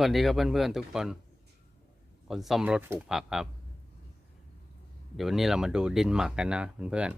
สวัสดีครับเพื่อนๆทุกคน คนซ่อมรถปลูกผักครับ เดี๋ยววันนี้เรามาดูดินหมักกันนะเพื่อน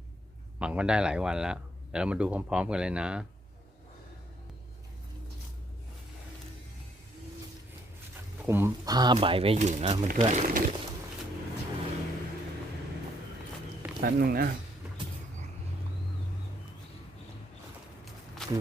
ๆหมักมาได้หลายวันแล้วเดี๋ยวเรามาดูพร้อมๆกันเลยนะ คุมผ้าใบไว้อยู่นะเพื่อนๆแป๊บนึงนะ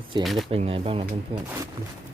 เสียงจะเป็นไงบ้างนะเพื่อนๆ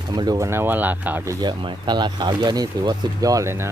เรามาดูกันนะว่าราขาวจะเยอะไหม ถ้าราขาวเยอะนี่ถือว่าสุดยอดเลยนะ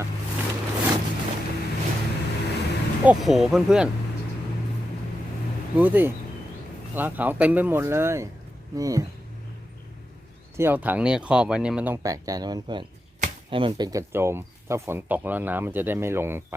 โอ้โหเพื่อนๆ ดูสิราขาวเต็มไปหมดเลย นี่ ที่เอาถังเนี่ยครอบไว้เนี่ยมันต้องแปลกใจนะเพื่อนๆ ให้มันเป็นกระโจม ถ้าฝนตกแล้วน้ำมันจะได้ไม่ลงไป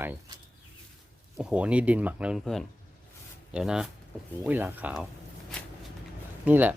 โอ้โห นี่ดินหมักนะเพื่อนๆ เดี๋ยวนะ โอ้โหราขาว นี่แหละ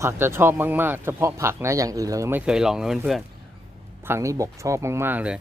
ผักจะชอบมากๆ เฉพาะผักนะอย่างอื่นเรายังไม่เคยลองนะเพื่อนๆผักนี่บอกชอบมาก ๆเลย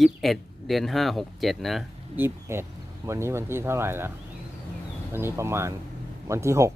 ยี่สิบเอ็ดเดือนห้าหกเจ็ดนะยี่สิบเอ็ดวันนี้วันที่เท่าไหร่ละวันนี้ประมาณวันที่หก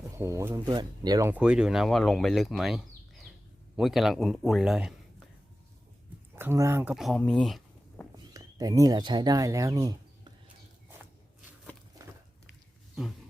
โอ้โหเพื่อนๆเดี๋ยวลองคุยดูนะว่าลงไปลึกไหมอุ้ยกำลังอุ่นๆเลย ข้างล่างก็พอมี แต่นี่แหละใช้ได้แล้วนี่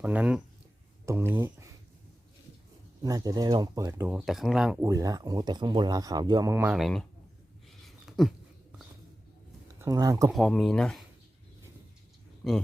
เพราะนั้นตรงนี้ น่าจะได้ลองเปิดดู แต่ข้างล่างอุ่นละโอ้แต่ข้างบนราขาวเยอะมากๆเลยนี่ข้างล่างก็พอมีนะ นี่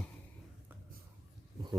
โอ้โห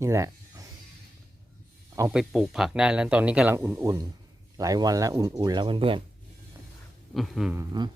นี่แหละ เอาไปปลูกผักได้แล้วตอนนี้กำลังอุ่นๆ หลายวันแล้วอุ่นๆแล้วเพื่อนๆ อือหือ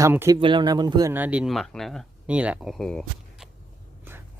ทำคลิปไว้แล้วนะเพื่อนๆนะ ดินหมักนะ นี่แหละ โอ้โห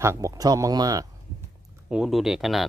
ผักบอกชอบมากๆโอ้ดูเด็กขนาด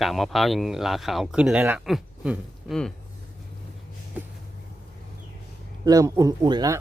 กากมะพร้าวยังลาขาวขึ้นเลยล่ะอืเริ่มอุ่นๆแล้ว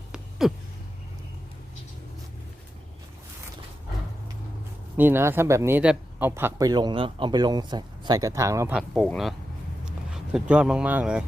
นี่นะ ถ้าแบบนี้ได้เอาผักไปลงนะ เอาไปลงใส่ใส่กระถางแล้วผักปลูกนะ สุดยอดมาก ๆ เลย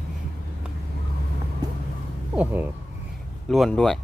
โอ้โห ล้วนด้วย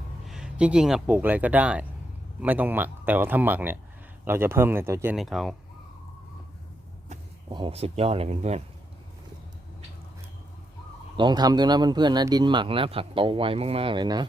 จริงๆอะปลูกอะไรก็ได้ ไม่ต้องหมัก แต่ว่าถ้าหมักเนี่ย เราจะเพิ่มไนโตรเจนให้เขาโอ้โหสุดยอดเลยเพื่อนๆลองทำดูนะเพื่อนๆนะดินหมักนะผักโตไวมากๆเลยนะ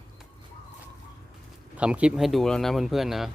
ทำคลิปให้ดูแล้วนะเพื่อนๆนะ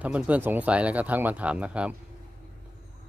ถ้าเพื่อนๆสงสัยแล้วก็ทักมาถามนะครับ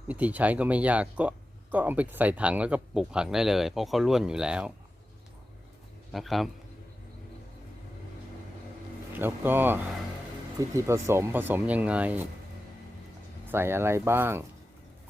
วิธีใช้ก็ไม่ยากก็ ก็เอาไปใส่ถังแล้วก็ปลูกผักได้เลย เพราะเขาล้วนอยู่แล้วนะครับ แล้วก็วิธีผสมผสมยังไง ใส่อะไรบ้าง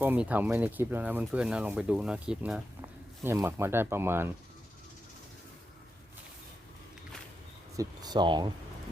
ก็มีทำไว้ในคลิปแล้วนะเพื่อนๆนะลองไปดูนะคลิปนะ เนี่ยหมักมาได้ประมาณสิบสอง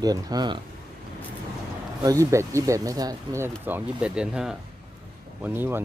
เดือนห้าเออยี่สิบเอ็ดยี่สิบเอ็ดไม่ใช่ไม่ใช่สิบสองยี่สิบเอ็ดเดือนห้าวันนี้วัน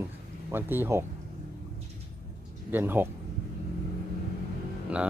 วันที่หก เดือนหกนะ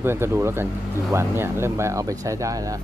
เพื่อนๆก็ดูแล้วกันกี่วันเนี่ย เริ่มไปเอาไปใช้ได้แล้ว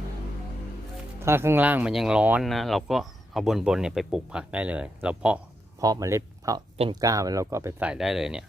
ถ้าข้างล่างมันยังร้อนนะ เราก็เอาบนบนๆเนี่ยไปปลูกผักได้เลย เราเพาะเพาะเมล็ดเพาะต้นกล้าไว้เราก็ไปใส่ได้เลยเนี่ย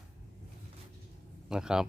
นะครับ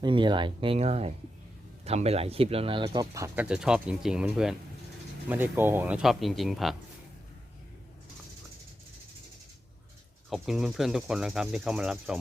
ไม่มีอะไรง่าย ๆทำไปหลายคลิปแล้วนะ แล้วก็ผักก็จะชอบจริงๆเพื่อนๆไม่ได้โกหกนะชอบจริง ๆ ผัก ขอบคุณเพื่อนๆทุกคนนะครับ ที่เข้ามารับชม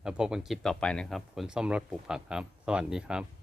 แล้วพบกันคลิปต่อไปนะครับ คนซ่อมรถปลูกผักครับ สวัสดีครับ